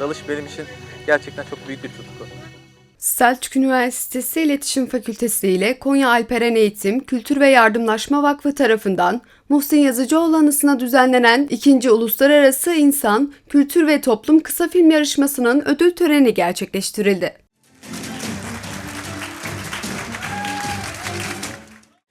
Dalış benim için gerçekten çok büyük bir tutku. Selçuk Üniversitesi İletişim Fakültesi ile Konya Alperen Eğitim, Kültür ve Yardımlaşma Vakfı tarafından Muhsin Yazıcıoğlu anısına düzenlenen 2. Uluslararası İnsan, Kültür ve Toplum Kısa Film Yarışması'nın ödül töreni gerçekleştirildi.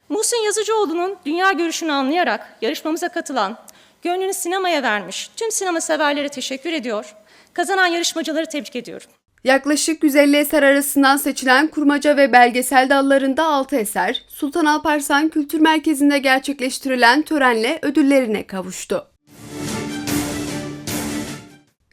Muhsin Yazıcıoğlu'nun dünya görüşünü anlayarak yarışmamıza katılan, gönlünü sinemaya vermiş tüm sinema severlere teşekkür ediyor. Kazanan yarışmacıları tebrik ediyorum. Yaklaşık 150 eser arasından seçilen kurmaca ve belgesel dallarında 6 eser, Sultan Alparslan Kültür Merkezi'nde gerçekleştirilen törenle ödüllerine kavuştu.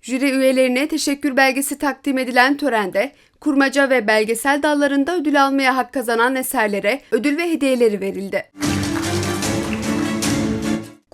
Jüri üyelerine teşekkür belgesi takdim edilen törende, kurmaca ve belgesel dallarında ödül almaya hak kazanan eserlere ödül ve hediyeleri verildi.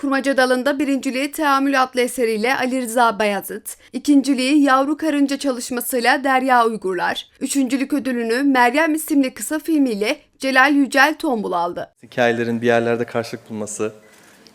Kurmaca dalında birinciliği Teamül adlı eseriyle Ali Rıza Bayazıt, ikinciliği Yavru Karınca çalışmasıyla Derya Uygurlar, üçüncülük ödülünü Meryem isimli kısa filmiyle Celal Yücel Tombul aldı. Hikayelerin bir yerlerde karşılık bulması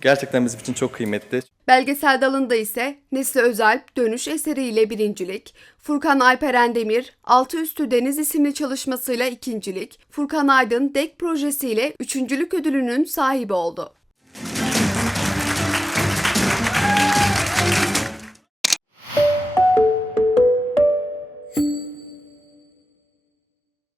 gerçekten bizim için çok kıymetli. Belgesel dalında ise Nesli Özalp Dönüş eseriyle birincilik, Furkan Alperen Demir Altı Üstü Deniz isimli çalışmasıyla ikincilik, Furkan Aydın Dek projesiyle üçüncülük ödülünün sahibi oldu.